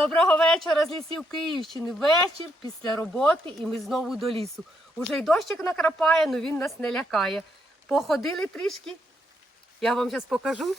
Доброго вечора з лісів Київщини. Вечір після роботи і ми знову до лісу. Уже й дощик накрапає, але він нас не лякає. Походили трішки. Я вам зараз покажу.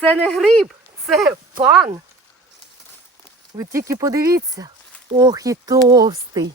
Це не гриб, це пан. Ви тільки подивіться. Ох, і товстий.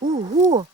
Ого.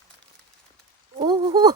Ого.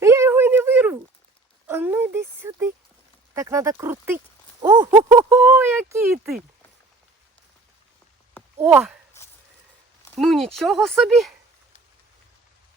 Я його й не вирву. А ну йди сюди. Так треба крутити. Ого, який ти. О! Ну нічого собі.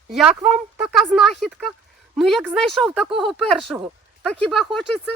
Як вам така знахідка? Ну як знайшов такого першого, так хіба хочеться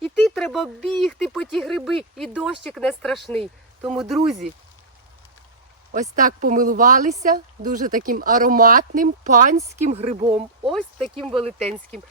іти треба бігти по ті гриби, і дощик не страшний. Тому, друзі, ось так помилувалися дуже таким ароматним панським грибом. Ось таким велетенським.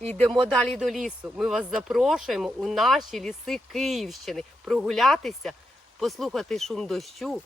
Йдемо далі до лісу. Ми вас запрошуємо у наші ліси Київщини прогулятися, послухати шум дощу,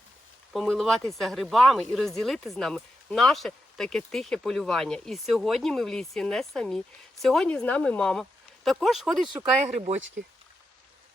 помилуватися грибами і розділити з нами наше таке тихе полювання. І сьогодні ми в лісі не самі. Сьогодні з нами мама. Також ходить, шукає грибочки.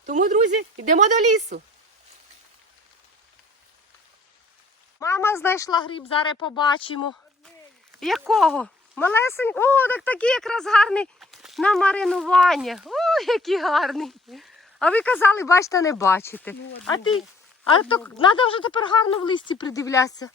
Тому, друзі, йдемо до лісу. Мама знайшла гриб, зараз побачимо. Якого? Малесень? О, так такий якраз гарний на маринування. О, який гарний. А ви казали, бачите, не бачите. А ти? А то треба вже тепер гарно в листі придивлятися.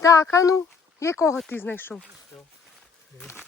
Так, а ну, якого ти знайшов?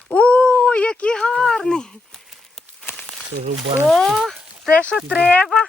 О, який гарний. О, те, що треба.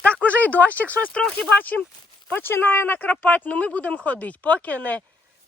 Так уже й дощик щось трохи бачимо. Починає накрапати. Ну ми будемо ходити. Поки не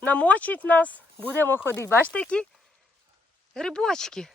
намочить нас, будемо ходити. Бачите, які грибочки.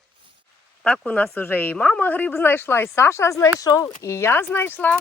Так у нас уже і мама гриб знайшла, і Саша знайшов, і я знайшла.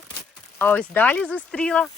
А ось далі зустріла.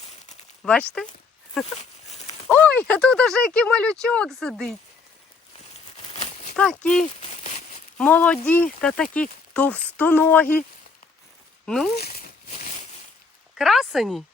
Бачите? Ой, а тут уже який малючок сидить. Такі молоді та такі товстоногі. Ну, красені.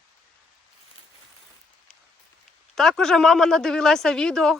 Так уже мама надивилася відео,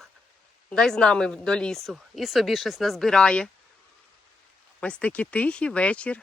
дай з нами до лісу і собі щось назбирає. Ось такий тихий вечір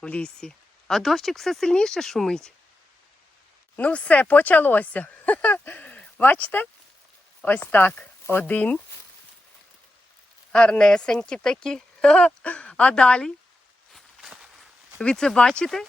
в лісі. А дощик все сильніше шумить. Ну все, почалося. Бачите? Ось так. Один. Гарнесенькі такі. А далі? Ви це бачите?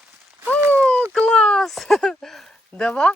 О, клас! Два.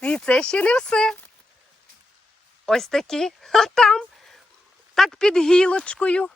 І це ще не все. Ось такі. А там, так під гілочкою.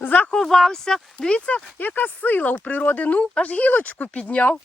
Заховався. Дивіться, яка сила у природи. Ну, аж гілочку підняв.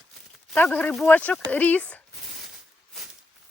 Так грибочок ріс.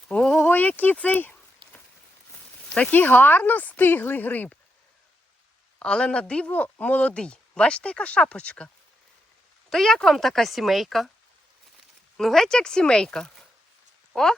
Ого, який цей. Такий гарно стиглий гриб. Але на диво молодий. Бачите, яка шапочка. То як вам така сімейка? Ну, геть як сімейка. О!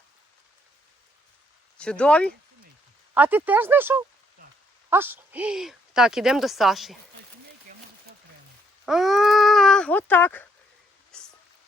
Чудові. А ти теж знайшов? Так. Аж. Так, ідемо до Саші. А, отак.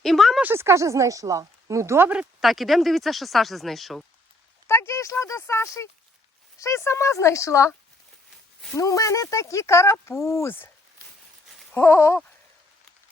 І мама щось каже, знайшла. Ну добре, так, ідемо дивитися, що Саша знайшов. Так я йшла до Саші. Ще й сама знайшла. Ну, в мене такий карапуз. О,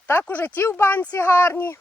так уже ті в банці гарні.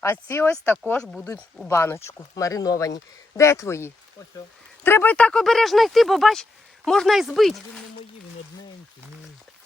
А ці ось також будуть у баночку мариновані. Де твої? Ось. Треба й так обережно йти, бо бач, можна й збити. Він не мої, він одненький.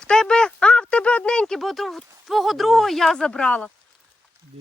В тебе, а, в тебе одненький, бо тв- твого другого я забрала.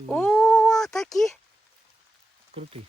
О, такі. Крутий.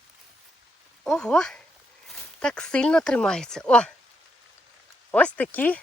Ого. Так сильно тримається. О! Ось такий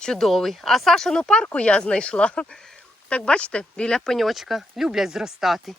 чудовий. А Сашину парку я знайшла. Так бачите, біля пеньочка люблять зростати.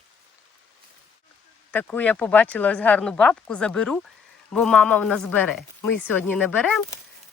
Таку я побачила ось гарну бабку, заберу, бо мама в нас бере. Ми сьогодні не беремо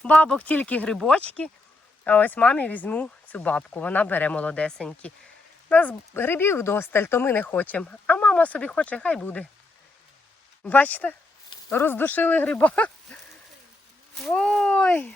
бабок, тільки грибочки. А ось мамі візьму цю бабку, вона бере молодесенькі. Нас грибів вдосталь, то ми не хочемо. А мама собі хоче, хай буде. Бачите? Роздушили гриба. Ой.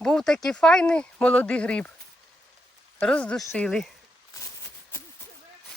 Був такий файний молодий гриб. Роздушили.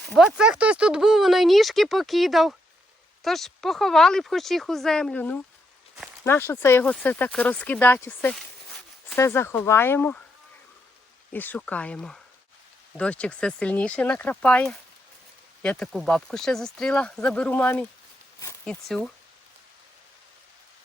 Бо це хтось тут був, воно й ніжки покидав. Тож поховали б хоч їх у землю. Ну, нащо це його це так розкидати все? Все заховаємо і шукаємо. Дощик все сильніше накрапає. Я таку бабку ще зустріла, заберу мамі. І цю.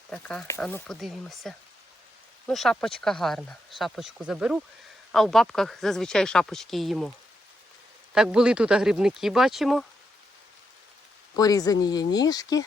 Така, а ну подивимося. Ну, шапочка гарна. Шапочку заберу, а в бабках зазвичай шапочки їмо. Так були тут грибники, бачимо. Порізані є ніжки.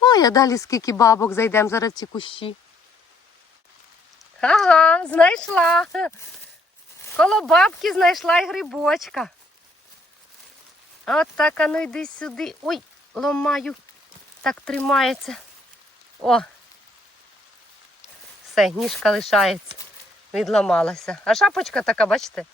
Ой, а далі скільки бабок зайдемо зараз в ці кущі. Ага, знайшла. Коло бабки знайшла і грибочка. От так, а ну йди сюди. Ой, ломаю. Так тримається. О. Все, ніжка лишається. Відламалася. А шапочка така, бачите,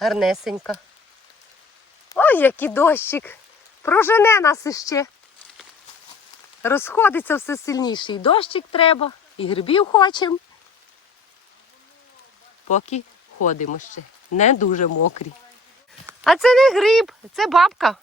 гарнесенька. Ой, який дощик. Прожене нас іще. Розходиться все сильніше. І дощик треба, і грибів хочемо. Поки ходимо ще. Не дуже мокрі. А це не гриб, це бабка.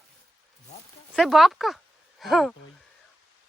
Це бабка.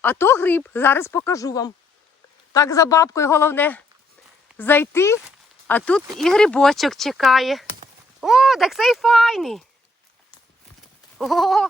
А то гриб. Зараз покажу вам. Так за бабкою головне зайти, а тут і грибочок чекає. О, так цей файний. О!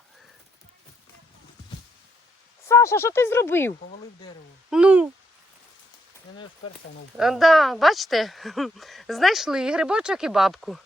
Саша, що ти зробив? Повалив дерево. Ну, Я не вперся на а, да, бачите, знайшли і грибочок і бабку.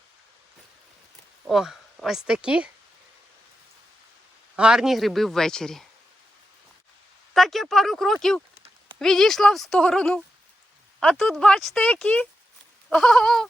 О, ось такі гарні гриби ввечері. Так я пару кроків відійшла в сторону. А тут бачите які? Ого!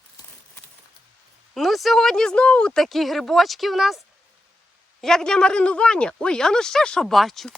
Ну, сьогодні знову такі грибочки в нас. Як для маринування. Ой, а ну ще що бачу.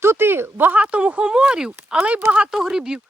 Тут і багато мухоморів, але й багато грибів.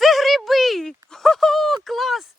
Це гриби! Ого, клас!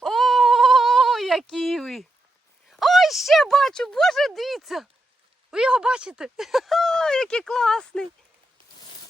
О, які ви! Ой, ще бачу! Боже, дивіться! Ви його бачите? О, який класний!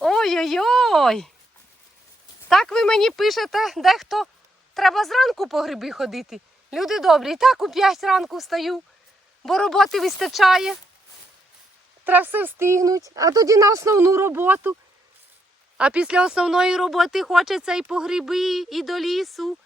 Ой-ой-ой! Так ви мені пишете, дехто треба зранку по гриби ходити. Люди добрі, і так у п'ять ранку встаю, бо роботи вистачає. Треба все встигнуть, а тоді на основну роботу. А після основної роботи хочеться і по гриби, і до лісу,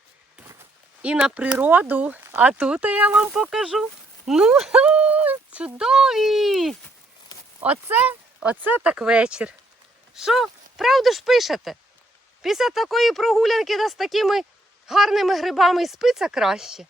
і на природу. А тут я вам покажу. Ну, чудові! Оце, оце так вечір. Що, правду ж пишете? Після такої прогулянки да з такими гарними грибами спиться краще.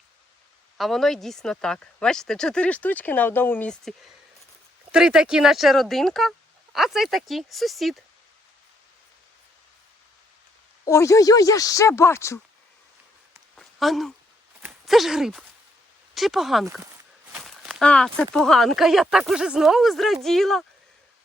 А воно й дійсно так. Бачите, чотири штучки на одному місці. Три такі, наче родинка, а цей такий сусід. Ой-ой-ой, я ще бачу. Ану, це ж гриб. Чи поганка? А, це поганка. Я так уже знову зраділа.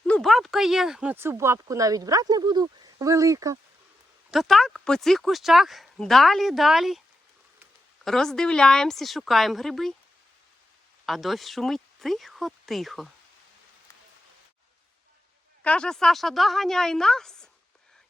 Ну, бабка є, ну цю бабку навіть брати не буду велика. То так, по цих кущах далі, далі роздивляємося, шукаємо гриби. А дощ шумить тихо-тихо. Каже Саша, доганяй нас.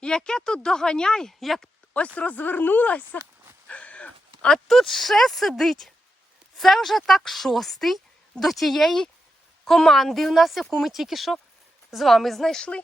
Яке тут доганяй, як ось розвернулася. А тут ще сидить. Це вже так шостий до тієї команди у нас, яку ми тільки що з вами знайшли.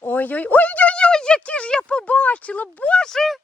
Ой-ой, ой-ой-ой, які ж я побачила, Боже!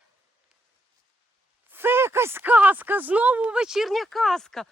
Це якась казка, знову вечірня казка.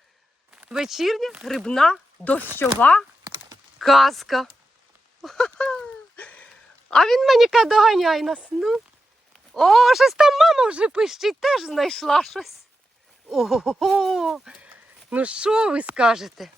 Вечірня, грибна, дощова казка. А він мені каже, доганяй нас. Ну. О, щось там мама вже пищить, теж знайшла щось. Ого. Ну що ви скажете?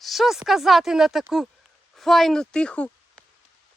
Що сказати на таку файну тиху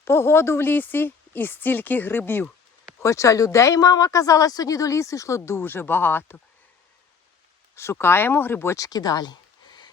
погоду в лісі і стільки грибів? Хоча людей, мама казала, сьогодні до лісу йшло дуже багато. Шукаємо грибочки далі.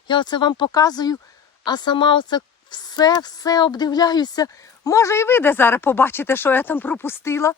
Я оце вам показую, а сама оце все-все обдивляюся. Може, і ви де зараз побачите, що я там пропустила.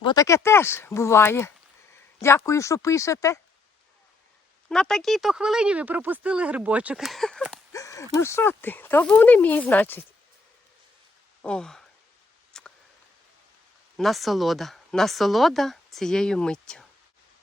Бо таке теж буває. Дякую, що пишете. На такій-то хвилині ви пропустили грибочок. Ну що ти? То був не мій, значить. О. Насолода. Насолода цією миттю.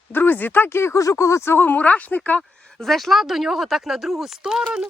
Друзі, так я і хожу коло цього мурашника, зайшла до нього так на другу сторону.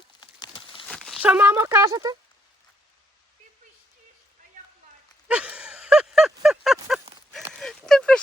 Що, мамо, кажете?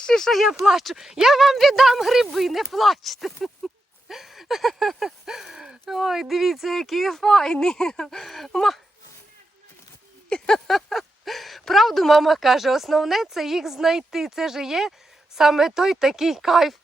Пишеш, а я плачу. Я вам віддам гриби, не плачте. Ой, дивіться, який файний. Правду мама каже, основне це їх знайти. Це ж є саме той такий кайф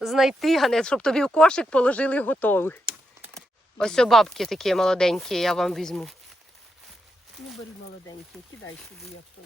знайти, а не щоб тобі в кошик положили готових. Ось о бабки такі молоденькі, я вам візьму. Ну, бери молоденький, кидай сюди, як то.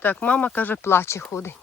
Так, мама каже, плаче ходить.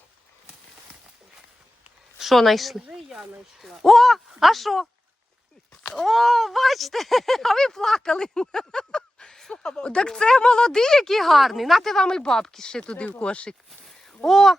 Що знайшли? Вже я знайшла. О, а що? О, бачите, а ви плакали. Слава Так це молодий, який гарний. Нате вам і бабки ще туди в кошик. О,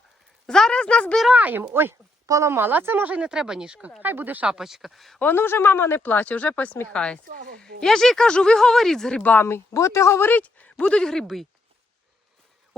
зараз назбираємо. Ой, поламала. А це може й не треба ніжка. Хай буде шапочка. О, ну вже мама не плаче, вже посміхається. Я ж їй кажу, ви говоріть з грибами. Будете говорити, будуть гриби.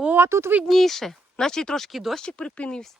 О, а тут видніше. Наче й трошки дощик припинився.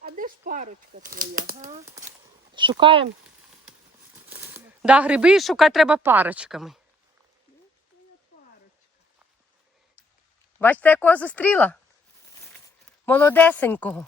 А де ж парочка твоя, га? Шукаємо. Да, гриби шукати треба парочками. Бачите, якого зустріла? Молодесенького.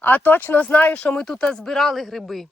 А точно знаю, що ми тут збирали гриби.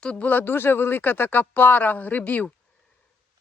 Тут була дуже велика така пара грибів.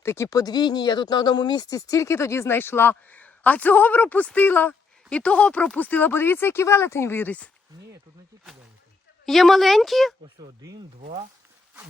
Такі подвійні, я тут на одному місці стільки тоді знайшла. А цього пропустила. І того пропустила, бо дивіться, який велетень виріс. Ні, тут не тільки великий. Є маленькі? Ось один, два.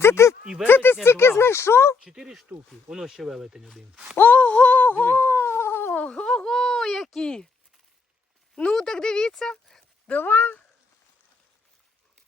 Це ти, і це ти стільки два. знайшов? Чотири штуки. Воно ще велетень один. Ого, ого, які. Ну, так дивіться. Два.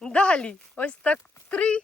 Далі. Ось так три.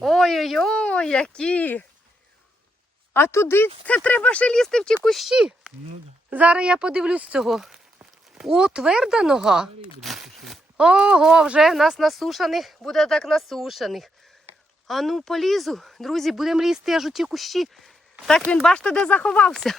Ой-ой-ой, які. А туди це треба ще лізти в ті кущі. Ну Зараз я подивлюсь цього. О, тверда нога. Ого, вже нас насушених буде так насушених. А ну полізу, друзі, будемо лізти аж у ті кущі. Так він бачите, де заховався.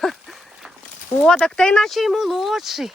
О, так та й наче й молодший.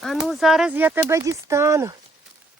А ну зараз я тебе дістану.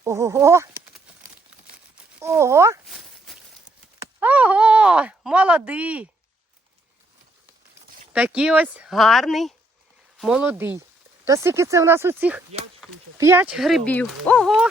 Ого. Ого. Ого, молодий. Такий ось гарний, молодий. Та скільки це у нас у цих П'ять грибів. Ого.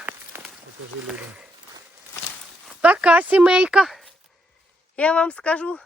Така сімейка, я вам скажу,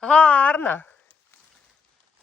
гарна.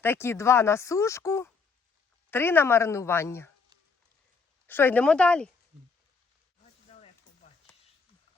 Такі два на сушку, три на маринування. Що, йдемо далі?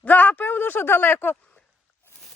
Да, певно, що далеко.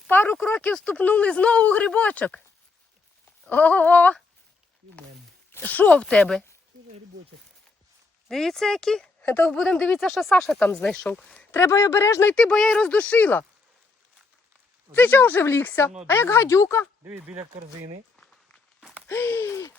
Пару кроків ступнули знову грибочок. Ого, що в тебе? Дивіться, які. То будемо дивитися, що Саша там знайшов. Треба й обережно йти, бо я й роздушила. Ти чого вже влігся? Воно А як гадюка? Дивись біля корзини.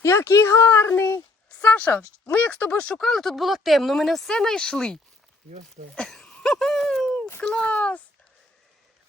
Який гарний. Саша, ми як з тобою шукали, тут було темно, ми не все знайшли. М, Клас.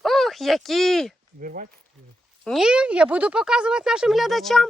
Ох, які. Вирвати? Ні, я буду показувати нашим глядачам.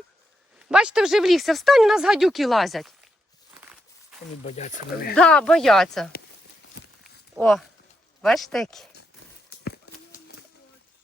Бачите, вже влігся. Встань, у нас гадюки лазять. Вони бояться мене. Да, бояться. О, бачите які.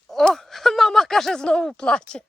О, мама каже, знову плаче.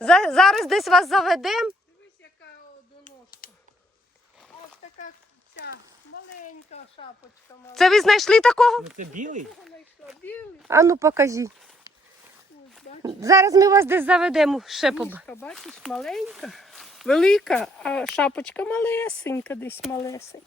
Зараз десь вас заведемо. Дивись, яка одоножка. Ось така ця маленька шапочка мала. Це ви знайшли такого? Ну це білий? Білий. А ну покажіть. Зараз ми вас десь заведемо ще ніжка, бачиш, маленька. Велика, а шапочка малесенька, десь малесенька.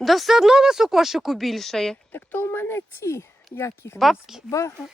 Да все одно у вас у кошику більше є. Так то у мене ці, як їх Бабки? Бага.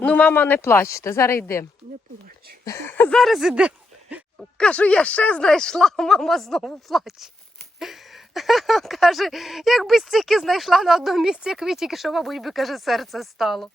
Ну, мама, не плачте, зараз йдемо. не плач. Зараз йдемо. Кажу, я ще знайшла, а мама знову плаче. Каже, якби стільки знайшла на одному місці, як ви тільки що, мабуть, би, каже, серце стало.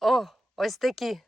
О, ось такі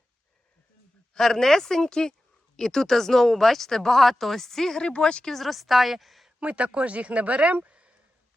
гарнесенькі. І тут знову, бачите, багато ось цих грибочків зростає. Ми також їх не беремо,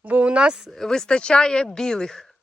бо у нас вистачає білих.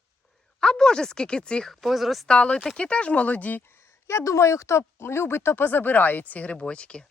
А боже, скільки цих позростало, і такі теж молоді. Я думаю, хто любить, то позабирають ці грибочки.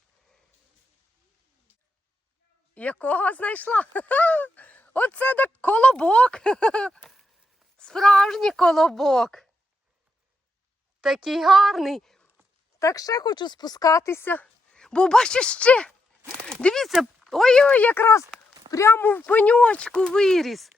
Якого знайшла? Оце так колобок. Справжній колобок. Такий гарний. Так ще хочу спускатися. Бо бачиш ще. Дивіться, ой-ой, якраз прямо в пеньочку виріс.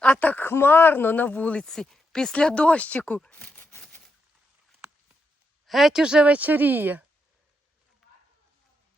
А так хмарно на вулиці. після дощику. Геть уже вечоріє.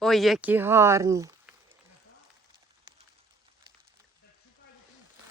Ой, які гарні.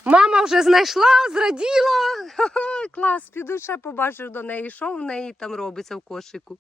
Мама вже знайшла, зраділа. Ха-ха, клас, піду ще побачив до неї, що в неї там робиться в кошику.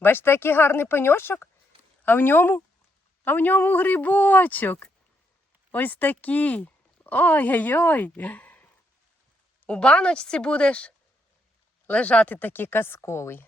Бачите, який гарний пеньочок, а в ньому, а в ньому грибочок. Ось такий. Ой-ой-ой. У баночці будеш лежати такий казковий.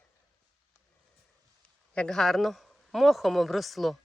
Як гарно мохом обросло.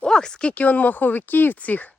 Ох, скільки он моховиків цих.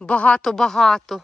Багато-багато.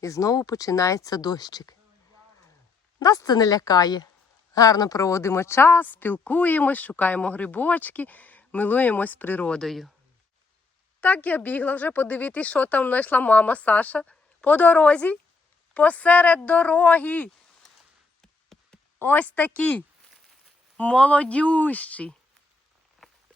І знову починається дощик. Нас це не лякає. Гарно проводимо час, спілкуємось, шукаємо грибочки, милуємось природою. Так я бігла вже подивитись, що там знайшла мама Саша. По дорозі, посеред дороги. Ось такі молодющі.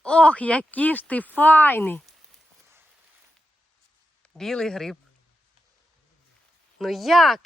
Ох, які ж ти файний. Білий гриб. Ну як?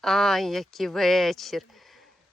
Ай, який вечір.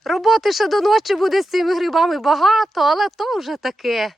Роботи ще до ночі буде з цими грибами багато, але то вже таке.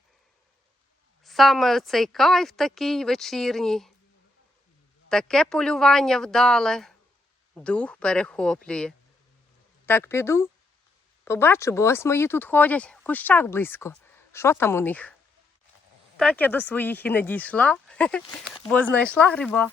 Саме цей кайф такий вечірній, таке полювання вдале, дух перехоплює. Так піду, побачу, бо ось мої тут ходять в кущах близько. Що там у них? Так я до своїх і не дійшла, бо знайшла гриба.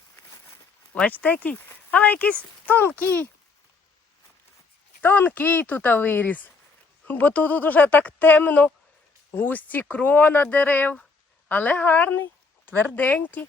Бачите, який? Але якийсь тонкий. Тонкий тут виріс. Бо тут, тут уже так темно, густі крона дерев. Але гарний, тверденький.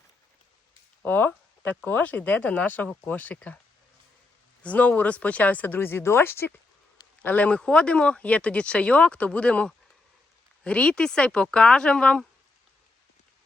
О, також йде до нашого кошика. Знову розпочався, друзі, дощик. Але ми ходимо, є тоді чайок, то будемо грітися і покажемо вам,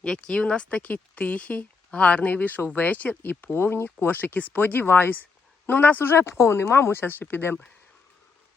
який у нас такий тихий, гарний вийшов вечір і повні кошики. Сподіваюсь. Ну, у нас вже повний, маму зараз ще підемо.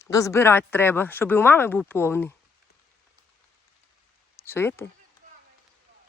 Дозбирати треба, щоб і у мами був повний. Чуєте?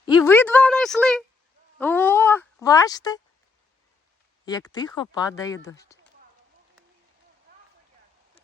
І ви два знайшли? О, бачите, як тихо падає дощ.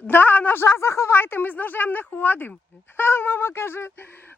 Да, ножа заховайте, ми з ножем не ходимо. Мама каже,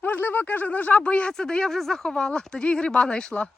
можливо, каже, ножа бояться, да я вже заховала. Тоді й гриба знайшла.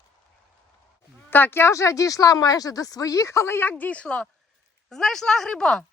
Так, я вже дійшла майже до своїх, але як дійшла? Знайшла гриба.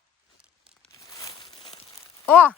О!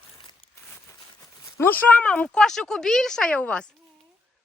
Ну що, мам, кошику більше є у вас?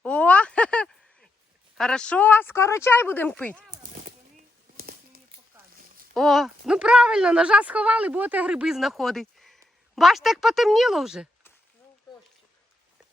О! Хорошо, скоро чай будемо пити. О, ну правильно, ножа сховали, будете гриби знаходити. Бачите, як потемніло вже.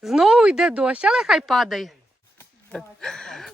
Знову йде дощ, але хай падає.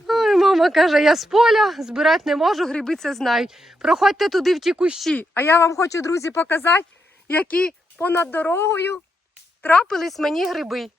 Ой, мама каже, я з поля збирати не можу, гриби це знають. Проходьте туди в ті кущі. А я вам хочу, друзі, показати, які понад дорогою трапились мені гриби.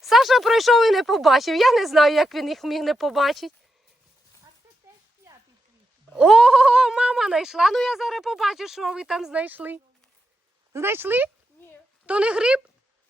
Саша пройшов і не побачив. Я не знаю, як він їх міг не побачити. Ого, мама знайшла. Ну я зараз побачу, що ви там знайшли. Знайшли? Ні, То не гриб?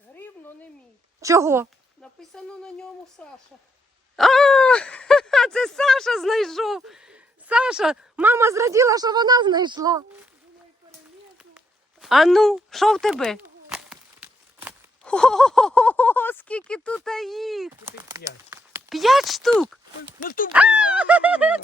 гриб, но не мій. Чого? Написано на ньому Саша. А, це Саша знайшов. Саша, мама зраділа, що вона знайшла. А ну, що в тебе? Ого, скільки тут їх? Тут їх п'ять. П'ять штук. Ну тут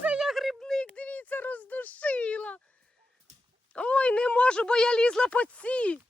Це я грибник, дивіться, роздушила. Ой, не можу, бо я лізла по ці.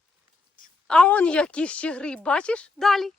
А он який ще гриб, бачиш далі?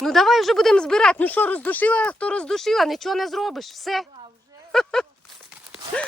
Ну давай вже будемо збирати. Ну що, роздушила, то роздушила, нічого не зробиш. Все.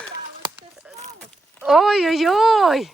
Ой-ой-ой.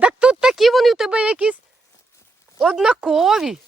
Так тут такі вони у тебе якісь однакові.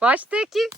Бачите, які?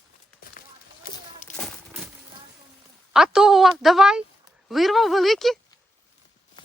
А того, давай. Вирвав великі?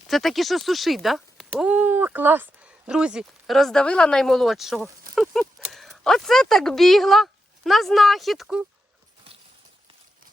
Це такі, що сушить, так? Да? О, клас. Друзі, роздавила наймолодшого. Оце так бігла на знахідку.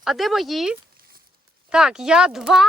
А де мої? Так, я два.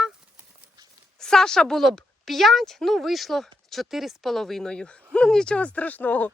Саша було б п'ять, ну вийшло чотири з половиною. Ну нічого страшного.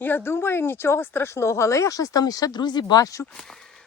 Я думаю, нічого страшного. Але я щось там ще, друзі, бачу.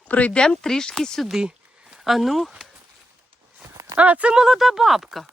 Пройдемо трішки сюди. А ну. А, це молода бабка.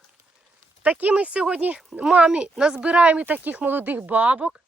Такі ми сьогодні мамі назбираємо таких молодих бабок.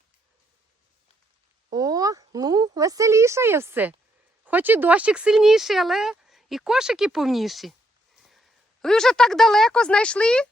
О, ну, веселішає все. Хоч і дощик сильніший, але і кошики повніші. Ви вже так далеко знайшли?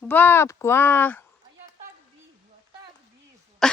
Бабку, а. А я так бігла, так бігла.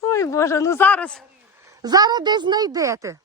Ой Боже, ну зараз, зараз десь знайдете.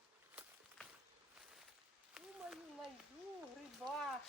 Думаю, найду гриба.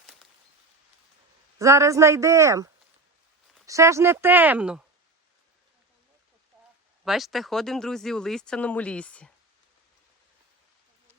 Зараз знайдемо. Ще ж не темно. Бачите, ходимо, друзі, у листяному лісі.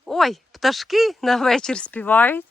Ой, пташки на вечір співають.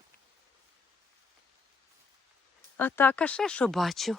А так, а ще що бачу?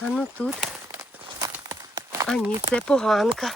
А ну тут. А ні, це поганка.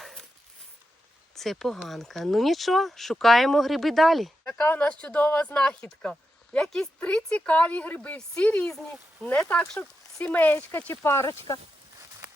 Це поганка. Ну нічого, шукаємо гриби далі. Така у нас чудова знахідка. Якісь три цікаві гриби, всі різні. Не так, щоб сімеєчка чи парочка.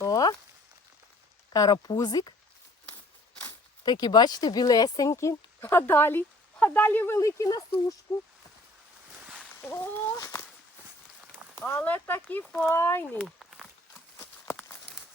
О, карапузик. Такі, бачите, білесенькі. А далі, а далі великі на сушку. О, але такі файні.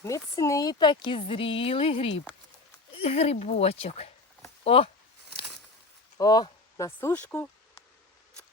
Міцний такий зрілий гриб. Грибочок. О! О, на сушку.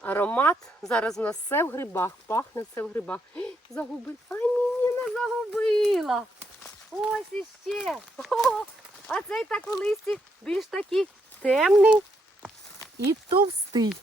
Аромат. Зараз у нас все в грибах. Пахне все в грибах. Загубила. А ні, не загубила. Ось іще. О, а цей так у листі більш такий темний і товстий.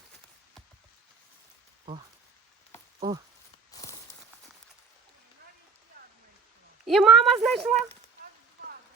О. О. І мама знайшла.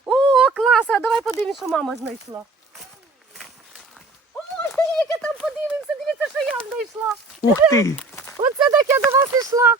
О, клас, а давай подивимось, що мама знайшла. Ой, яке там подивимося, що я знайшла. Ух ти! Оце так я до вас йшла.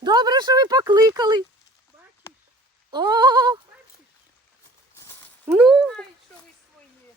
Добре, що ви покликали. Бачиш, О, бачиш, ну, знають, що ви свої.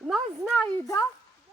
нас знають, да?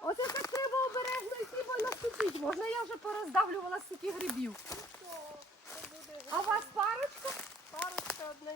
Оце так треба обережно йти, бо наступить. Можна я вже пороздавлювала стільки грибів. Що, це буде А у вас парочка? Парочка одна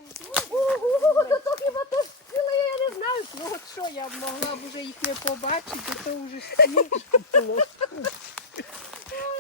Ого, то хіба то сила, я не знаю. Ну от що я б могла б уже їх не побачити, то вже смішно було.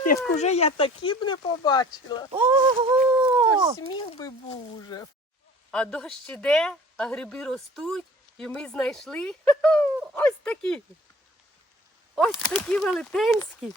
Як уже я такі б не побачила, Ого! сміх би був уже. А дощ іде, а гриби ростуть, і ми знайшли ось такі. Ось такі велетенські.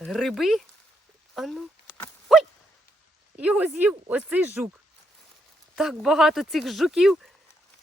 Гриби. А ну. Його з'їв оцей жук. Так багато цих жуків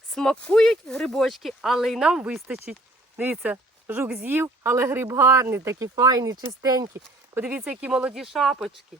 смакують грибочки, але й нам вистачить. Дивіться, жук з'їв, але гриб гарний, такий файний, чистенький. Подивіться, які молоді шапочки.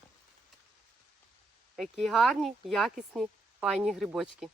Які гарні, якісні, файні грибочки.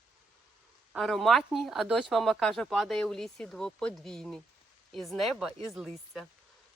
Ароматні, а дощ, мама каже, падає у лісі двоподвійний. Із неба, і з листя.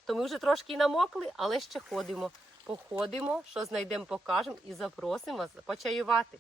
То ми вже трошки намокли, але ще ходимо. Походимо, що знайдемо, покажемо і запросимо вас почаювати.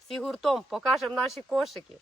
Всі гуртом покажемо наші кошики.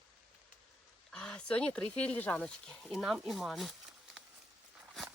А сьогодні три філіжаночки. І нам, і мамі.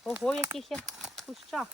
Ого, яких я в кущах.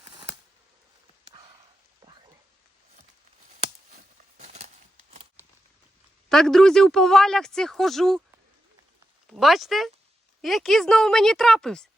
Пахне. Так, друзі, у повалях цих хожу. Бачите, який знову мені трапився.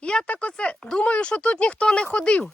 Я так оце думаю, що тут ніхто не ходив.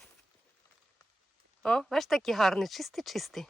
О, бачиш, такий гарний, чистий, чистий.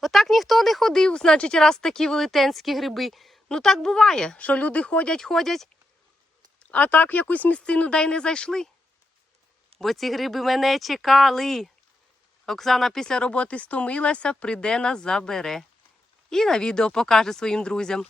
Отак ніхто не ходив, значить, раз такі велетенські гриби. Ну так буває, що люди ходять, ходять, а так в якусь місцину дай не зайшли. Бо ці гриби мене чекали. Оксана після роботи стомилася, прийде нас забере. І на відео покаже своїм друзям.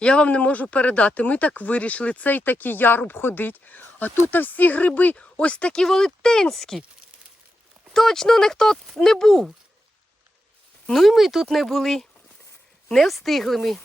Я вам не можу передати. Ми так вирішили цей такий яруб ходить. А тут всі гриби ось такі велетенські. Точно ніхто не був. Ну і ми тут не були. Не встигли ми.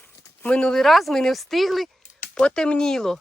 Минулий раз ми не встигли, потемніло.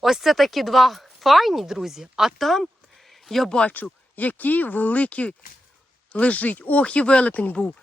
Ось це такі два файні, друзі. А там я бачу, який великий лежить. Ох, і велетень був.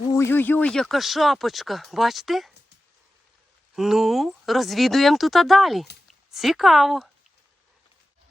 Ой-ой-ой, яка шапочка. Бачите? Ну, розвідуємо тут а далі. Цікаво.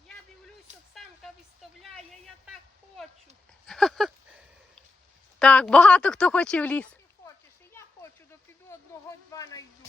Я дивлюсь, Оксанка виставляє, я так хочу. Так, багато хто хоче в ліс. Ти хочеш, і я хочу, то піду одного-два найду.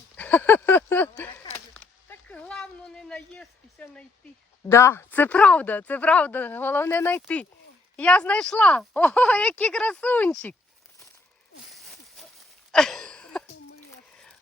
Вона каже, так головне не наїстися, знайти. Да, це правда, це правда. Головне знайти. Я знайшла. Ого, який красунчик.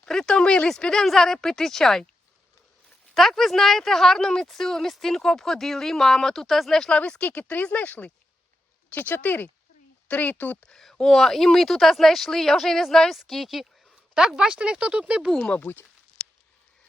Притомились, підемо зараз пити чай. Так ви знаєте, гарно ми цю місцинку обходили. І мама тут знайшла. Ви скільки? Три знайшли? Чи чотири? Три тут. О, і ми тут знайшли, я вже не знаю скільки. Так, бачите, ніхто тут не був, мабуть.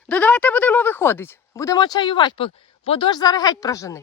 Да давайте будемо виходити. Будемо чаювати, бо- дощ зараз геть прожене.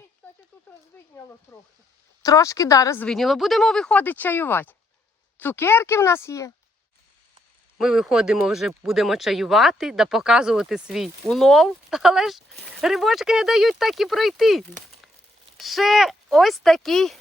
Трошки да, розвидніло. Будемо виходити чаювати. Цукерки в нас є. Ми виходимо вже, будемо чаювати да показувати свій улов, але ж грибочки не дають так і пройти. Ще ось такі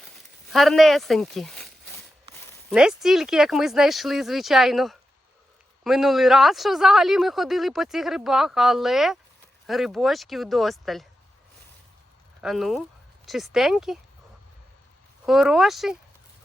гарнесенькі. Не стільки, як ми знайшли, звичайно. Минулий раз, що взагалі ми ходили по цих грибах, але грибочків досталь. А ну, чистенькі. Хороші,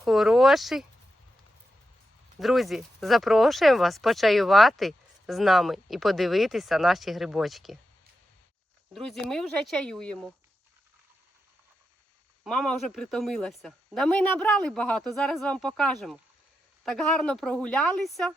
хороші. Друзі, запрошуємо вас почаювати з нами і подивитися наші грибочки. Друзі, ми вже чаюємо. Мама вже притомилася. Да ми набрали багато, зараз вам покажемо. Так гарно прогулялися,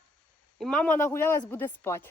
і мама нагулялась, буде спати.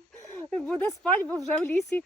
Буде спати, бо вже в лісі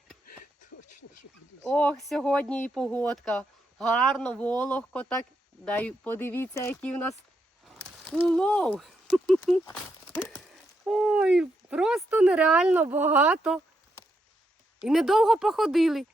Ох, сьогодні і погодка. Гарно, вологко, так. Дай подивіться, який в нас улов. Ой, просто нереально багато. І недовго походили.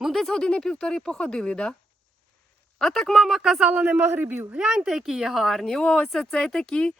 Ну, десь години півтори походили, да? А так мама казала, нема грибів. Гляньте, які є гарні. Ось оце такі.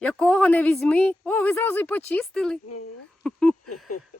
Якого не візьми. О, ви зразу й почистили.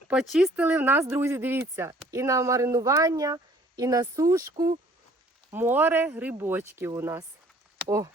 Почистили в нас, друзі, дивіться, і на маринування, і на сушку. Море грибочків у нас. О.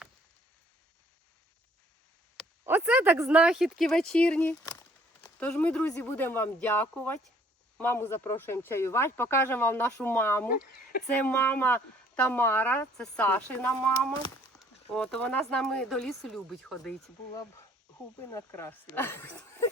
Оце так знахідки вечірні. Тож ми, друзі, будемо вам дякувати. Маму запрошуємо чаювати, покажемо вам нашу маму. Це мама Тамара, це Сашина мама. От вона з нами до лісу любить ходити. Була б губи накрасила.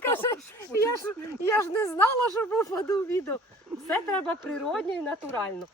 Каже, я ж, я ж не знала, що попаду в відео. Все треба природньо і натурально.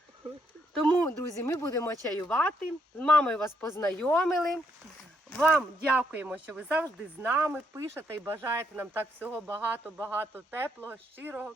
Тому, друзі, ми будемо чаювати. З мамою вас познайомили. Вам дякуємо, що ви завжди з нами пишете і бажаєте нам так всього багато-багато теплого, щирого.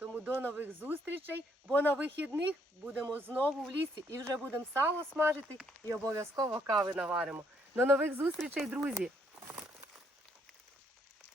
Тому до нових зустрічей, бо на вихідних будемо знову в лісі і вже будемо сало смажити і обов'язково кави наваримо. До нових зустрічей, друзі!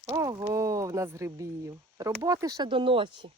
Ого, в нас грибів. Роботи ще до ночі.